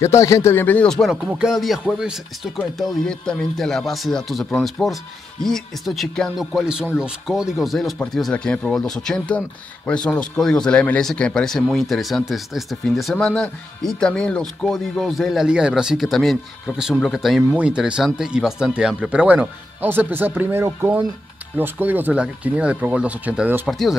¿Qué tal gente? Bienvenidos. Bueno, como cada día jueves estoy conectado directamente a la base de datos de Pro Sports y estoy checando cuáles son los códigos de los partidos de la Academia Pro Bowl 280, cuáles son los códigos de la MLS que me parece muy interesantes este fin de semana y también los códigos de la Liga de Brasil que también creo que es un bloque también muy interesante y bastante amplio. Pero bueno, vamos a empezar primero con los códigos de la quiniela de Pro Bowl 280, de los partidos de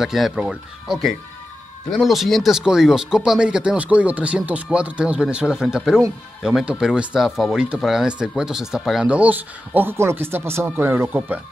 la quiniela de Pro Bowl. Ok. Tenemos los siguientes códigos. Copa América tenemos código 304, tenemos Venezuela frente a Perú. De momento Perú está favorito para ganar este encuentro, se está pagando a 2. Ojo con lo que está pasando con la Eurocopa.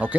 ¿Ok?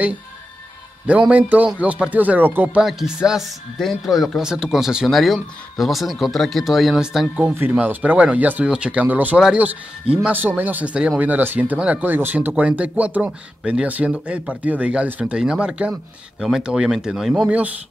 De momento, los partidos de Eurocopa, quizás dentro de lo que va a ser tu concesionario, los vas a encontrar que todavía no están confirmados. Pero bueno, ya estuvimos checando los horarios y más o menos se estaría moviendo de la siguiente manera. Código 144 vendría siendo el partido de Gales frente a Dinamarca. De momento, obviamente, no hay momios.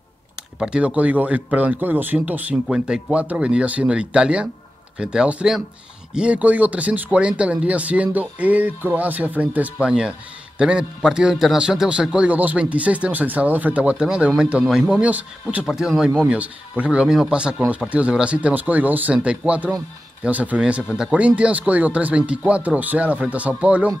El partido código, el, perdón, el código 154 vendría siendo el Italia frente a Austria. Y el código 340 vendría siendo el Croacia frente a España. También el partido internacional tenemos el código 226, tenemos el Salvador frente a Guatemala, de momento no hay momios, muchos partidos no hay momios. Por ejemplo, lo mismo pasa con los partidos de Brasil, tenemos código 264, tenemos el Fluminense frente a Corinthians, código 324, Seara frente a Sao Paulo,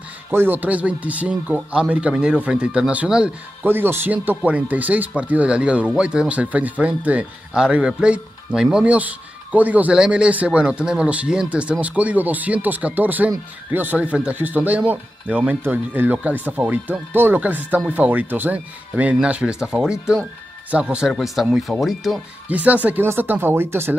código 325, América Minero frente a Internacional, código 146, partido de la Liga de Uruguay, tenemos el Fénix frente a River Plate, no hay momios. Códigos de la MLS, bueno, tenemos los siguientes. Tenemos código 214, Río Sol frente a Houston Dynamo. De momento el, local está favorito. Todos los locales están muy favoritos, ¿eh? También el Nashville está favorito. San José Airways está muy favorito. Quizás el que no está tan favorito es el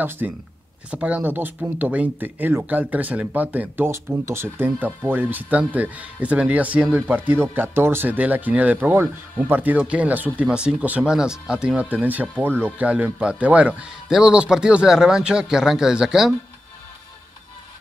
Austin. Está pagando 2.20 el local, 3 el empate, 2.70 por el visitante. Este vendría siendo el partido 14 de la quiniela de Pro Bowl. Un partido que en las últimas 5 semanas ha tenido una tendencia por local o empate. Bueno, tenemos los partidos de la revancha que arranca desde acá.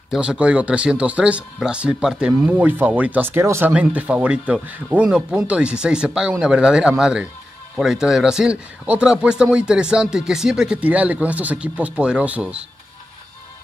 Tenemos el código 303. Brasil parte muy favorito, asquerosamente favorito. 1.16. Se paga una verdadera madre por la victoria de Brasil. Otra apuesta muy interesante y que siempre hay que tirarle con estos equipos poderosos.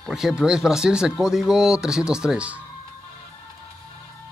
Por ejemplo, es Brasil es el código 303.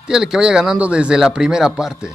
Dígale que vaya ganando desde la primera parte.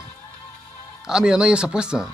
Ah, mira, no hay esa apuesta.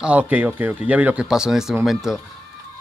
Ah, ok, ok, ok. Ya vi lo que pasó en este momento.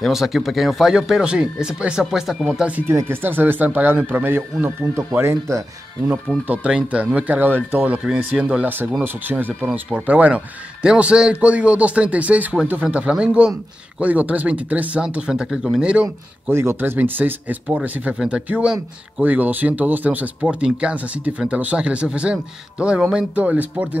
Tenemos aquí un pequeño fallo, pero sí, esa, apuesta como tal sí tiene que estar. Se debe estar pagando en promedio 1.40, 1.30. No he cargado del todo lo que viene siendo las segundas opciones de Sport. Pero bueno, tenemos el código 236, Juventud frente a Flamengo. Código 323, Santos frente a Atlético Mineiro. Código 326, Sport Recife frente a Cuba. Código 202, tenemos Sporting Kansas City frente a Los Ángeles FC. Todo el momento el Sporting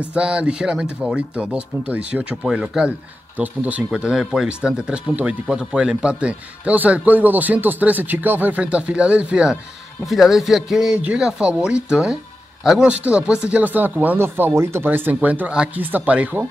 está ligeramente favorito, 2.18 por el local. 2.59 por el visitante, 3.24 por el empate. Tenemos el código 213 Chicago Fire frente a Filadelfia. Un Filadelfia que llega favorito, ¿eh? Algunos sitios de apuestas ya lo están acomodando favorito para este encuentro. Aquí está parejo.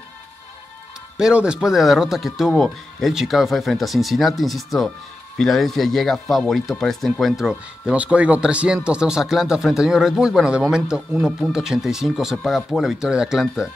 Pero después de la derrota que tuvo el Chicago Fire frente a Cincinnati, insisto, Filadelfia llega favorito para este encuentro. Tenemos código 300, tenemos Atlanta frente a New Red Bull. Bueno, de momento 1.85 se paga por la victoria de Atlanta.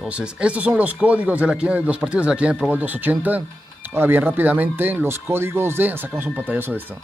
Entonces, estos son los códigos de la, los partidos de la Quiniela Pro Bowl 280. Ahora bien, rápidamente, los códigos de... Sacamos un pantallazo de esto.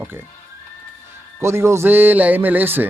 Ok. Códigos de la MLS.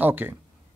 Ok.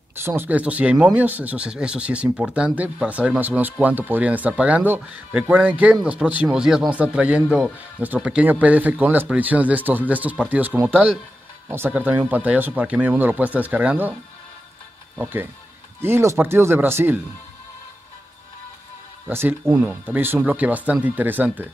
Estos, son los, estos sí hay momios, eso, eso sí es importante para saber más o menos cuánto podrían estar pagando. Recuerden que en los próximos días vamos a estar trayendo nuestro pequeño PDF con las predicciones de estos, de estos partidos como tal. Vamos a sacar también un pantallazo para que medio mundo lo pueda estar descargando. Ok. Y los partidos de Brasil. Brasil 1. También es un bloque bastante interesante.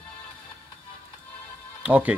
Ok.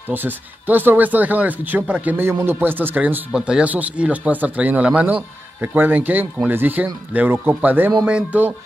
Entonces, todo esto lo voy a estar dejando en la descripción para que medio mundo pueda estar descargando sus pantallazos y los pueda estar trayendo a la mano. Recuerden que, como les dije, la Eurocopa de momento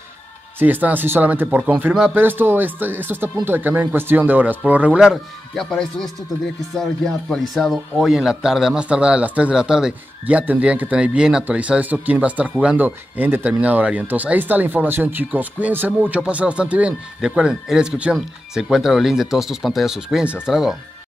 Sí, están así solamente por confirmar, pero esto, esto, esto, está a punto de cambiar en cuestión de horas. Por lo regular, ya para esto, esto tendría que estar ya actualizado hoy en la tarde, a más tardar a las 3 de la tarde, ya tendrían que tener bien actualizado esto, quién va a estar jugando en determinado horario. Entonces, ahí está la información, chicos. Cuídense mucho, pasa bastante bien. Recuerden, en la descripción se encuentran los links de todos estos pantallazos. Cuídense, hasta luego.